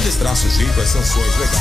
registrar sujeito às sanções legais.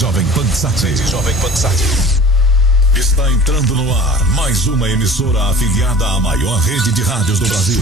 Jovem Pan Sat. Rede Jovem Pan Sat. Está entrando no ar mais uma emissora afiliada à maior rede de rádios do Brasil.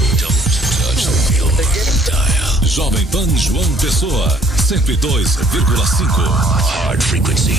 Jovem Pan João Pessoa, 102,5. Hard Frequency.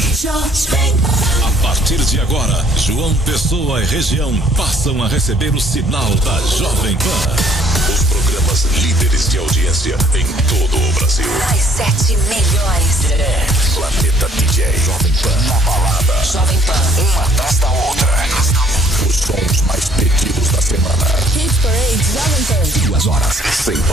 A partir de agora, João Pessoa e região passam a receber o sinal da Jovem Pan. Os programas líderes de audiência em todo o Brasil. As sete melhores.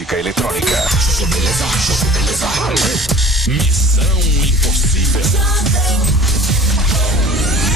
Música eletrônica. Beleza, beleza. Missão impossível.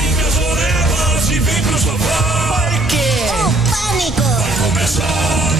Liga as orelhas e vem pro sofá. Por quê? O pânico! Começar.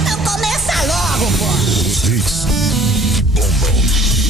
Então começa logo, pô! Os hits bombam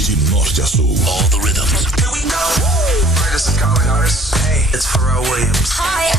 de norte a sul. All the rhythms. Here we go. This is Calvin Harris. Hey, it's Pharrell Williams. Hi,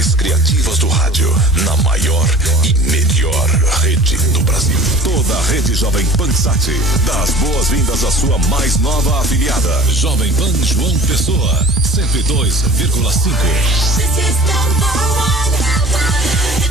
mais criativas do rádio na maior e melhor rede do Brasil. Toda a rede Jovem Pan Sat dá as boas-vindas à sua mais nova afiliada. Jovem Pan João Pessoa, 102,5. This is number one, one,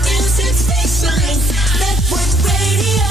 music station, network radio,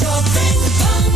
Jovem Pan,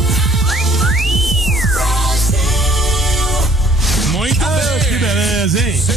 Brasil. Muito bem. Que beleza, hein?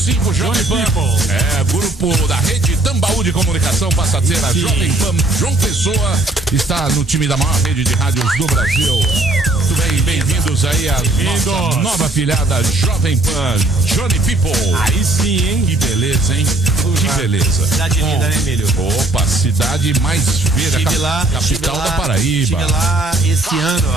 102.5 Jovem Pan. É, grupo da rede Tambaú de Comunicação passa a ser a Jovem Pan. João Pessoa está no time da maior rede de rádios do Brasil. Muito bem, bem-vindos aí à nossa nova afilhada Jovem Pan, Johnny People. Aí sim, hein? Que beleza, hein? Que beleza. Cidade linda, né, Emílio? Opa, cidade mais feira, Estive lá, capital lá, da Paraíba. Estive lá esse ano,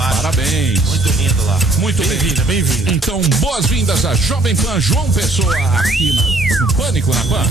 acho. Parabéns. Muito lindo lá. Muito bem. Bem-vinda, bem-vinda. Então, boas-vindas a Jovem Pan João Pessoa aqui na- no Pânico na Pan.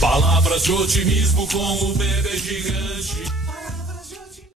Palavras de otimismo com o bebê gigante.